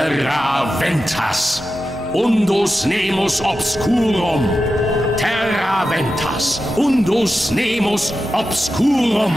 Terra Ventas. Undus Nemus Obscurum. Terra Ventas. Undus Nemus Obscurum.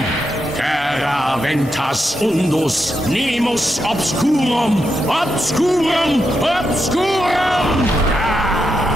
Terra Ventas Undus Nemus Obscurum. Obscurum. Obscurum. Ah!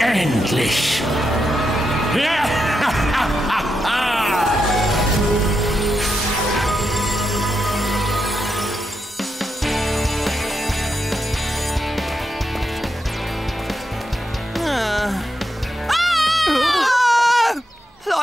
Endlich. Ja!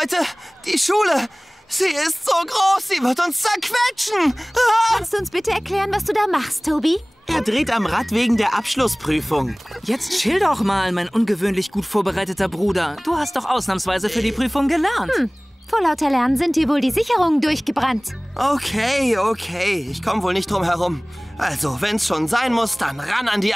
Leute, die Schule, sie ist so groß, sie wird uns zerquetschen. Ah! Kannst du uns bitte erklären, was du da machst, Tobi? Er dreht am Rad wegen der Abschlussprüfung. Jetzt chill doch mal, mein ungewöhnlich gut vorbereiteter Bruder. Du hast doch ausnahmsweise für die Prüfung gelernt. Hm. Vor lauter Lernen sind dir wohl die Sicherungen durchgebrannt. Okay, okay, ich komme wohl nicht drum herum. Also, wenn's schon sein muss, dann ran an die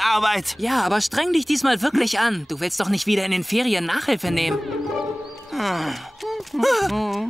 Arbeit. Ja, aber streng dich diesmal wirklich an. Du willst doch nicht wieder in den Ferien Nachhilfe nehmen.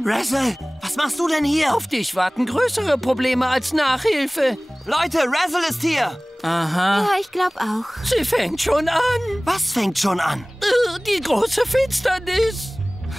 Razzle, was machst du denn hier? Auf dich warten größere Probleme als Nachhilfe. Leute, Razzle ist hier. Aha. Ja, ich glaube auch. Sie fängt schon an. Was fängt schon an? Äh, Die große Finsternis.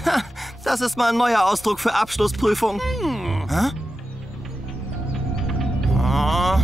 Ha, das ist mal ein neuer Ausdruck für Abschlussprüfung. Hä? Oh.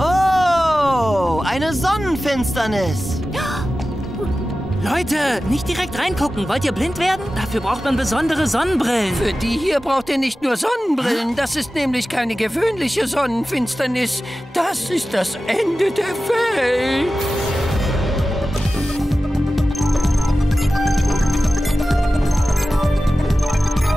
Oh, eine Sonnenfinsternis. Leute, nicht direkt reingucken. Wollt ihr blind werden? Dafür braucht man besondere Sonnenbrillen. Für die hier braucht ihr nicht nur Sonnenbrillen. Das ist nämlich keine gewöhnliche Sonnenfinsternis. Das ist das Ende der Welt.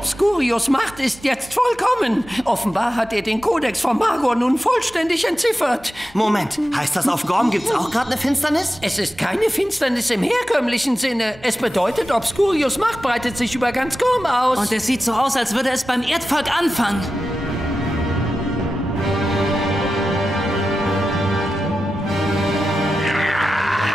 Obscurius Macht ist jetzt vollkommen. Offenbar hat er den Kodex von Magor nun vollständig entziffert. Moment, heißt das auf Gorm gibt's auch gerade eine Finsternis? Es ist keine Finsternis im herkömmlichen Sinne. Es bedeutet, Obscurius Macht breitet sich über ganz Gorm aus. Und es sieht so aus, als würde es beim Erdvolk anfangen.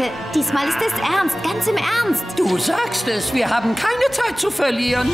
Leute, diesmal ist es ernst, ganz im Ernst. du sagst es, wir haben keine Zeit zu verlieren.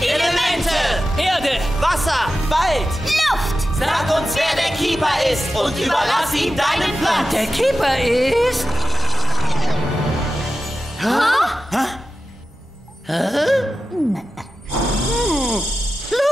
Elemente! Erde! Wasser! Wald! Luft! Sag uns, wer der Keeper ist und überlass ihm deinen Platz! Der Keeper ist... Hm.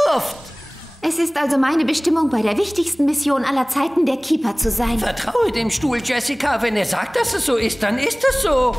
Luft! Es ist also meine Bestimmung, bei der wichtigsten Mission aller Zeiten der Keeper zu sein. Vertraue dem Stuhl, Jessica. Wenn er sagt, dass es so ist, dann ist es so.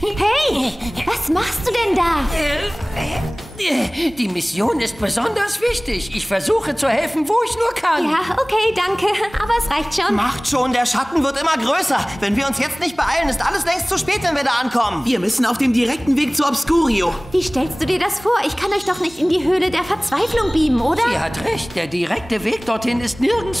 Hey, was machst du denn da? Äh, Die Mission ist besonders wichtig. Ich versuche zu helfen, wo ich nur kann. Ja, okay, danke. Aber es reicht schon. Macht schon, der Schatten wird immer größer. Wenn wir uns jetzt nicht beeilen, ist alles längst zu spät, wenn wir da ankommen. Wir müssen auf dem direkten Weg zu Obscurio. Wie stellst du dir das vor? Ich kann euch doch nicht in die Höhle der Verzweiflung beamen, oder? Sie hat recht. Der direkte Weg dorthin ist nirgends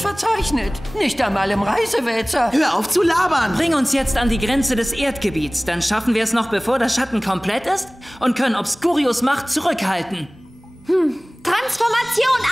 verzeichnet. Nicht einmal im Reisewälzer. Hör auf zu labern! Bring uns jetzt an die Grenze des Erdgebiets. Dann schaffen wir es noch, bevor der Schatten komplett ist und können Obscurius Macht zurückhalten. Transformation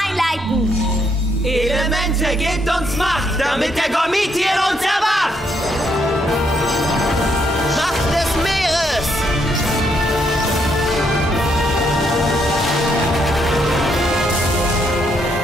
einleiten! Elemente, gebt uns Macht, damit der Gormiti in uns erwacht! Macht des Meeres!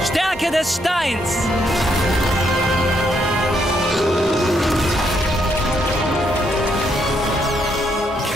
Stärke des Steins!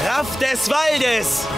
Kraft des Waldes!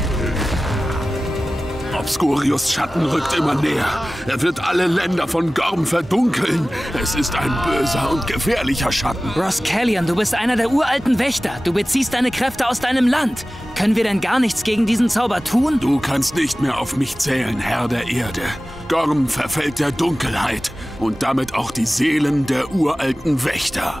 Obscurius Schatten rückt immer näher. Er wird alle Länder von Gorm verdunkeln. Es ist ein böser und gefährlicher Schatten. Ross Callion, du bist einer der uralten Wächter. Du beziehst deine Kräfte aus deinem Land. Können wir denn gar nichts gegen diesen Zauber tun? Du kannst nicht mehr auf mich zählen, Herr der Erde. Gorm verfällt der Dunkelheit und damit auch die Seelen der uralten Wächter.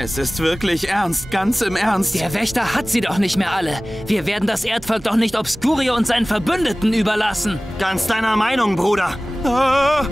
Es ist wirklich ernst, ganz im Ernst. Der Wächter hat sie doch nicht mehr alle. Wir werden das Erdvolk doch nicht Obscurio und seinen Verbündeten überlassen. Ganz deiner Meinung, Bruder. Ah.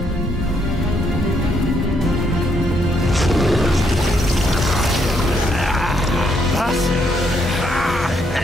Was?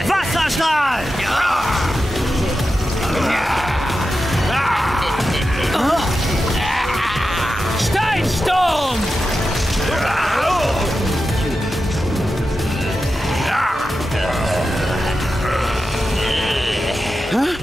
Wasserstrahl! Steinsturm!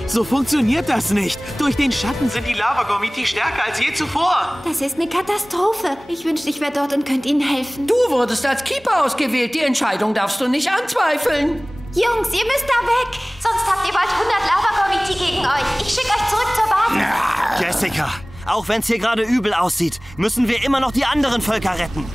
So funktioniert das nicht. Durch den Schatten sind die Lava-Gormiti stärker als je zuvor. Das ist eine Katastrophe. Ich wünschte, ich wäre dort und könnte Ihnen helfen. Du wurdest als Keeper ausgewählt. Die Entscheidung darfst du nicht anzweifeln. Jungs, ihr müsst da weg. Sonst habt ihr bald 100 Lava-Komitee gegen euch. Ich schicke euch zurück zur Basis. Jessica, auch wenn es hier gerade übel aussieht, müssen wir immer noch die anderen Völker retten.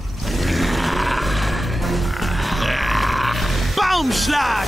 Baumschlag!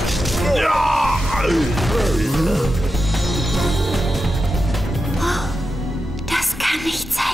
Das kann nicht sein.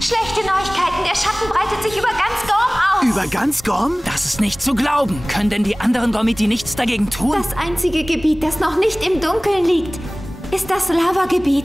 Schlechte Neuigkeiten. Der Schatten breitet sich über ganz Gorm aus. Über ganz Gorm? Das ist nicht zu glauben. Können denn die anderen Gormiti nichts dagegen tun? Das einzige Gebiet, das noch nicht im Dunkeln liegt, ist das Lavagebiet.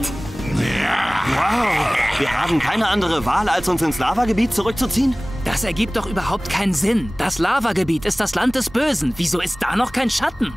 Wir haben keine andere Wahl, als uns ins Lavagebiet zurückzuziehen? Das ergibt doch überhaupt keinen Sinn. Das Lavagebiet ist das Land des Bösen. Wieso ist da noch kein Schatten?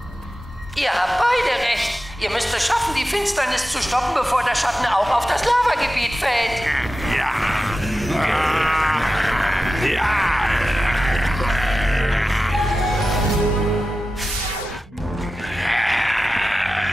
Ihr habt beide recht. Ihr müsst es schaffen, die Finsternis zu stoppen, bevor der Schatten auch auf das Lavagebiet fällt.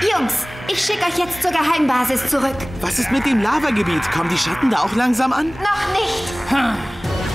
Jungs, ich schicke euch jetzt zur Geheimbasis zurück. Was ist mit dem Lavagebiet? Kommen die Schatten da auch langsam an? Noch nicht.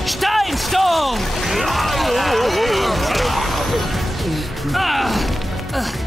Steinsturm! Das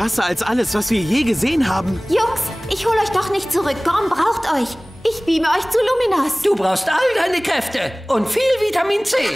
krasser als alles, was wir je gesehen haben. Jungs, ich hole euch doch nicht zurück. Gorm braucht euch. Ich beame euch zu Luminos. Du brauchst all deine Kräfte und viel Vitamin C.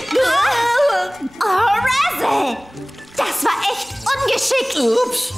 Oh, Razzle! Das war echt ungeschickt. Ups.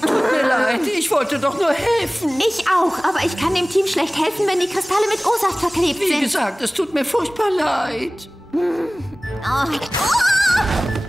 Tut mir leid, ich wollte doch nur helfen. Ich auch, aber ich kann dem Team schlecht helfen, wenn die Kristalle mit O-Saft verklebt Wie sind. gesagt, es tut mir furchtbar leid. Oh. Au.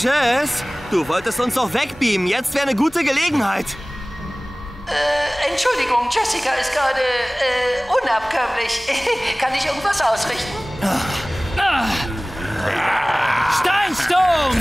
Jess, du wolltest uns doch wegbeamen. Jetzt wäre eine gute Gelegenheit. Äh, Entschuldigung, Jessica ist gerade äh, unabkömmlich. Kann ich irgendwas ausrichten? Steinsturm!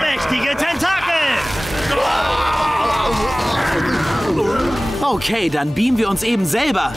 Mächtige Tentakel! Okay, dann beamen wir uns eben selber.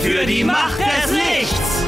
Für die Macht des Lichts!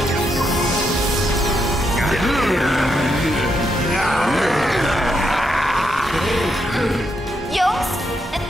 Jungs,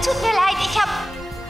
tut mir leid, ich hab.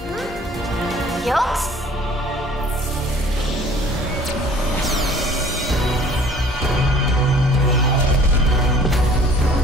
Hm? Jungs?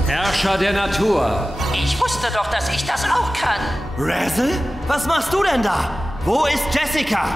Herrscher der Natur. Ich wusste doch, dass ich das auch kann. Razzle? Was machst du denn da? Wo ist Jessica?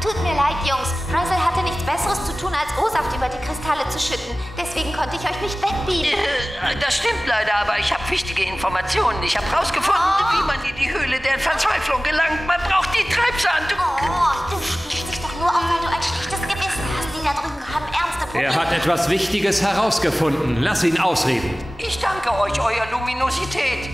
Tut mir leid, Jungs. Razzle hatte nichts Besseres zu tun, als O-Saft über die Kristalle zu schütten. Deswegen konnte ich euch nicht wegbeamen. Äh, das stimmt leider, aber ich habe wichtige Informationen. Ich habe rausgefunden, wie man in die Höhle der Verzweiflung gelangt. Man braucht die Treibsand. Oh, du spielst dich doch nur auf, weil du ein schlechtes Gewissen hast. Die da drüben haben ernste Probleme. Er hat etwas Wichtiges herausgefunden. Lass ihn ausreden. Ich danke euch, euer Luminosität.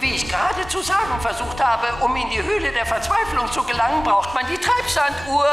Wie ich gerade zu sagen versucht habe, um in die Höhle der Verzweiflung zu gelangen, braucht man die Treibsanduhr.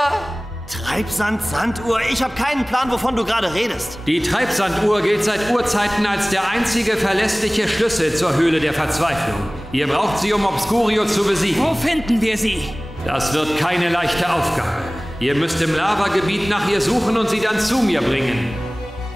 Treibsand, Sanduhr. Ich habe keinen Plan, wovon du gerade redest. Die Treibsanduhr gilt seit Urzeiten als der einzige verlässliche Schlüssel zur Höhle der Verzweiflung. Ihr braucht sie, um Obscurio zu besiegen. Wo finden wir sie? Das wird keine leichte Aufgabe. Ihr müsst im Lavagebiet nach ihr suchen und sie dann zu mir bringen.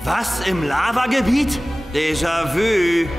Was im Lavagebiet? Déjà-vu.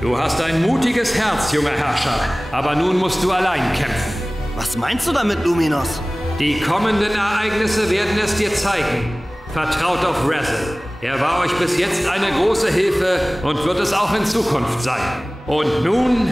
Du hast ein mutiges Herz, junger Herrscher, aber nun musst du allein kämpfen. Was meinst du damit, Luminos? Die kommenden Ereignisse werden es dir zeigen. Vertraut auf Razzle. Er war euch bis jetzt eine große Hilfe und wird es auch in Zukunft sein. Und nun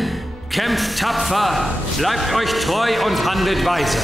Kämpft tapfer, bleibt euch treu und handelt weise.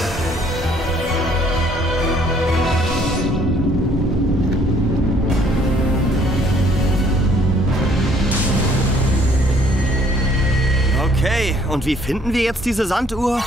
Und wie finden wir jetzt diese Sanduhr?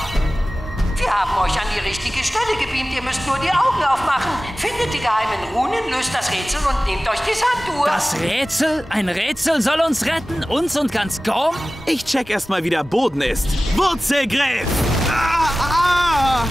Wir haben euch an die richtige Stelle gebeamt. Ihr müsst nur die Augen aufmachen. Findet die geheimen Runen, löst das Rätsel und nehmt euch die Sanduhr. Das Rätsel? Ein Rätsel soll uns retten? Uns und ganz Gorm? Ich check erstmal, wie der Boden ist. Wurzelgriff! Ah, ah!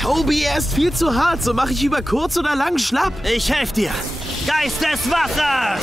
Toby, er ist viel zu hart. So mache ich über kurz oder lang schlapp. Ich helfe dir. Geist des Wassers!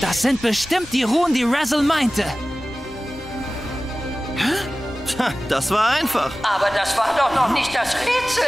Das sind bestimmt die Ruhen, die Razzle meinte. Tja, das war einfach. Aber das war doch noch nicht das Rätsel.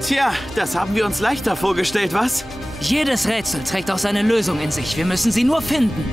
Tja, das haben wir uns leichter vorgestellt, was? Jedes Rätsel trägt auch seine Lösung in sich. Wir müssen sie nur finden.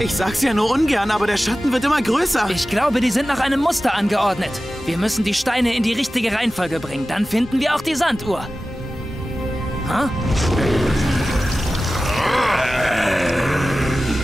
Ich sag's ja nur ungern, aber der Schatten wird immer größer. Ich glaube, die sind nach einem Muster angeordnet. Wir müssen die Steine in die richtige Reihenfolge bringen. Dann finden wir auch die Sanduhr.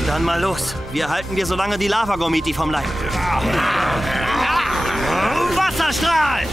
Dann mal los. Wir halten dir so lange die Lavagomiti vom Leib. Wasserstrahl!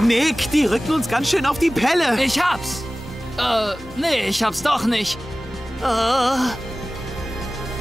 Nick, die rücken uns ganz schön auf die Pelle. Ich hab's. Äh, nee, ich hab's doch nicht. Äh.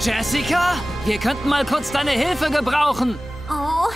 Jessica? Wir könnten mal kurz deine Hilfe gebrauchen. Oh,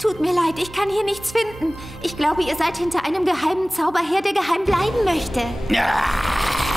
tut mir leid, ich kann hier nichts finden. Ich glaube, ihr seid hinter einem geheimen Zauber her, der geheim bleiben möchte.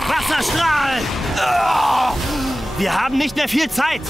Wasserstrahl! Oh! Wir haben nicht mehr viel Zeit.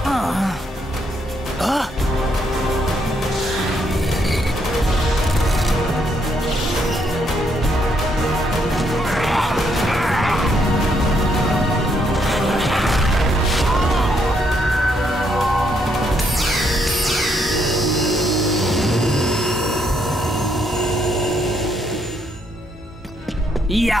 Ja.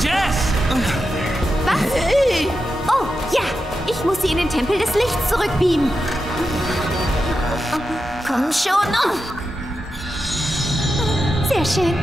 Jess! Was? Oh, ja, ich muss sie in den Tempel des Lichts zurückbeamen. Komm schon. Oh. Sehr schön.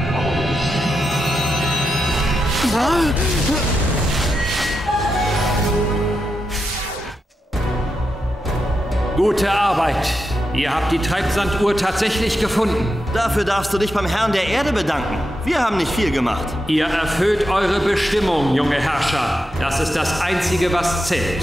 Gute Arbeit. Ihr habt die Treibsanduhr tatsächlich gefunden. Dafür darfst du dich beim Herrn der Erde bedanken. Wir haben nicht viel gemacht. Ihr erfüllt eure Bestimmung, junge Herrscher. Das ist das Einzige, was zählt.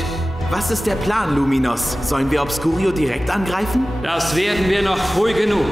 Was ist der Plan, Luminos? Sollen wir Obscurio direkt angreifen? Das werden wir noch früh genug.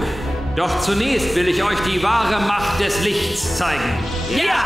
Doch zunächst will ich euch die wahre Macht des Lichts zeigen. Ja!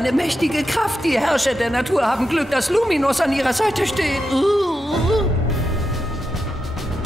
eine mächtige Kraft. Die Herrscher der Natur haben Glück, dass Luminous an ihrer Seite steht.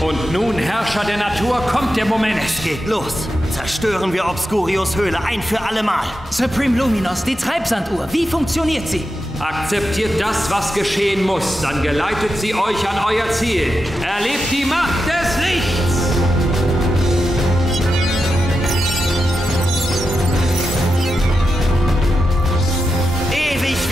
Und nun, Herrscher der Natur, kommt der Moment. Es geht los. Zerstören wir Obscurios Höhle ein für allemal. Supreme Luminos, die Treibsanduhr. Wie funktioniert sie? Akzeptiert das, was geschehen muss, dann geleitet sie euch an euer Ziel. Erlebt die Macht des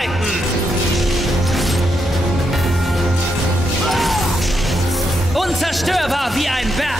die Gezeiten. Unzerstörbar wie ein Berg.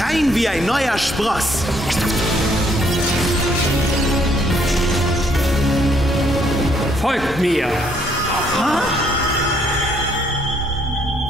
Rein wie ein neuer Spross. Folgt mir!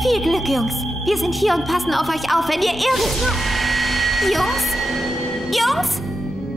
Viel Glück, Jungs. Wir sind hier und passen auf euch auf, wenn ihr irgendwo... Jungs? Jungs?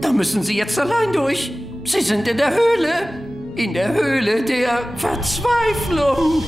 Da müssen sie jetzt allein durch. Sie sind in der Höhle. In der Höhle der Verzweiflung.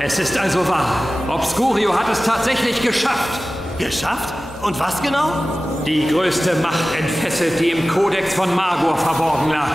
Es ist also wahr. Obscurio hat es tatsächlich geschafft. Geschafft? Und was genau? Die größte Macht entfesselt, die im Kodex von Magor verborgen lag.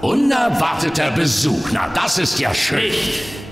Unerwarteter Besuch, na das ist ja schön. Nicht.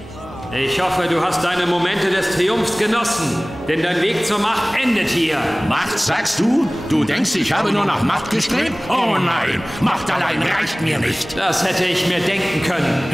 Ich hoffe, du hast deine Momente des Triumphs genossen, denn dein Weg zur Macht endet hier. Macht, sagst du? Du denkst, ich habe nur nach Macht gestrebt? Oh nein, Macht allein reicht mir nicht. Das hätte ich mir denken können.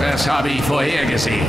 Das habe ich vorhergesehen.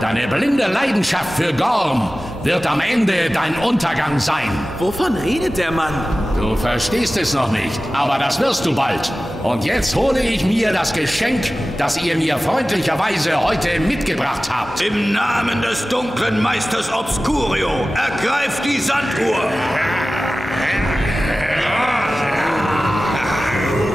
Deine blinde Leidenschaft für Gorm wird am Ende dein Untergang sein. Wovon redet der Mann? Du verstehst es noch nicht, aber das wirst du bald. Und jetzt hole ich mir das Geschenk, das ihr mir freundlicherweise heute mitgebracht habt. Im Namen des dunklen Meisters Obscurio, ergreift die Sanduhr!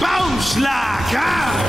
Baumschlag! Goldener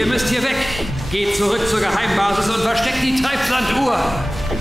ihr müsst hier weg. Geht zurück zur Geheimbasis und versteckt die Treibsanduhr.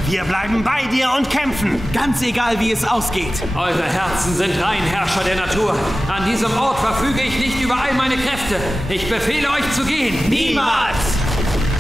Wir bleiben bei dir und kämpfen, ganz egal wie es ausgeht. Eure Herzen sind rein, Herrscher der Natur. An diesem Ort verfüge ich nicht über all meine Kräfte. Ich befehle euch zu gehen. Niemals!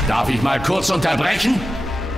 Darf ich mal kurz unterbrechen?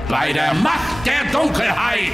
Bei der Macht der Dunkelheit!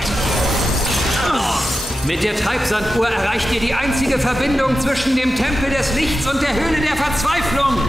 Mit der Treibsanduhr erreicht ihr die einzige Verbindung zwischen dem Tempel des Lichts und der Höhle der Verzweiflung.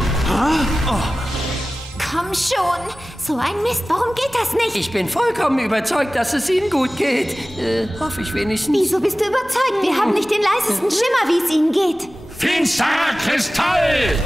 Komm schon. So ein Mist, warum geht das nicht? Ich bin vollkommen überzeugt, dass es Ihnen gut geht. Äh, hoffe ich wenigstens. Wieso bist du überzeugt? Wir haben nicht den leisesten Schimmer, wie es ihnen geht. Finsterer Kristall!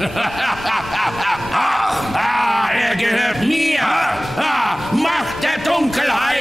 ah, er gehört mir! Ah, Macht der Dunkelheit!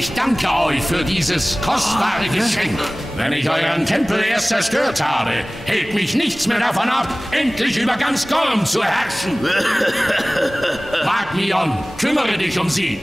Ich danke euch für dieses kostbare Geschenk. Wenn ich euren Tempel erst zerstört habe, hält mich nichts mehr davon ab, endlich über ganz Gorm zu herrschen. Magmion, kümmere dich um sie.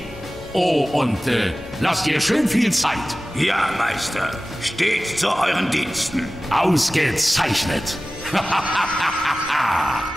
Oh, und äh, lasst ihr schön viel Zeit. Ja, Meister, steht zu euren Diensten. Ausgezeichnet.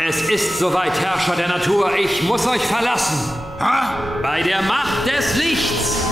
Es ist soweit, Herrscher der Natur. Ich muss euch verlassen. Ha? Bei der Macht des Lichts.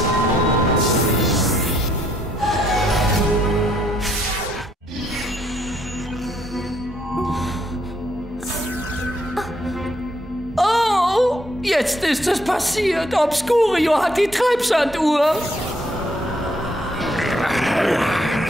Jetzt ist es passiert. Obscurio hat die Treibsanduhr.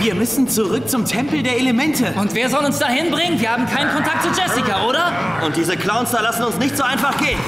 Wir müssen zurück zum Tempel der Elemente. Und wer soll uns da hinbringen? Wir haben keinen Kontakt zu Jessica, oder? Und diese Clowns da lassen uns nicht so einfach gehen.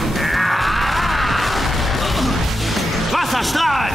Wasserstrahl!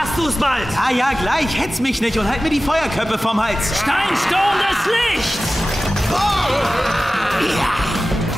Hast du's bald? Ah ja, gleich. Hetz mich nicht und halt mir die Feuerköpfe vom Hals. Steinsturm des Lichts!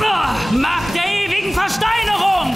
Ah, Macht der ewigen Versteinerung!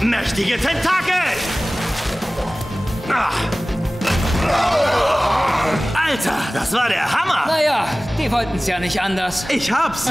Mächtige Tentakel! Ah. Alter, das war der Hammer! Naja, die wollten es ja nicht anders. Ich hab's!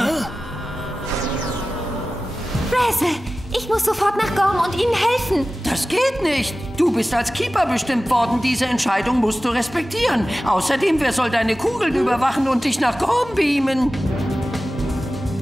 Razzle, ich muss sofort nach Gorm und ihnen helfen. Das geht nicht. Du bist als Keeper bestimmt worden. Diese Entscheidung musst du respektieren. Außerdem, wer soll deine Kugeln überwachen und dich nach Gorm beamen?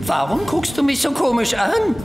Warum guckst du mich so komisch an?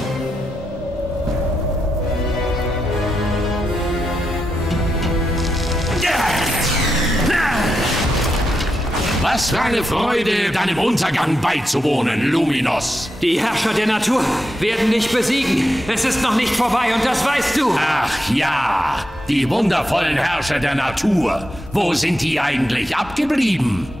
Was für eine Freude, deinem Untergang beizuwohnen, Luminos. Die Herrscher der Natur werden dich besiegen. Es ist noch nicht vorbei und das weißt du. Ach ja, die wundervollen Herrscher der Natur. Wo sind die eigentlich abgeblieben?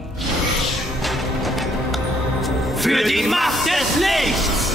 Für die Macht des Lichts!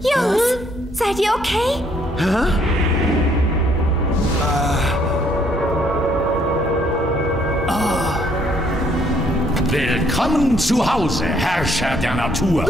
Jungs, seid ihr okay? Willkommen zu Hause, Herrscher der Natur.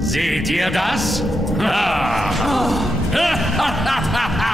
Seht ihr das?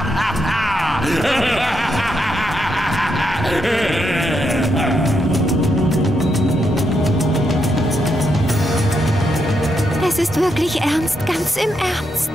Es ist wirklich ernst, ganz im Ernst.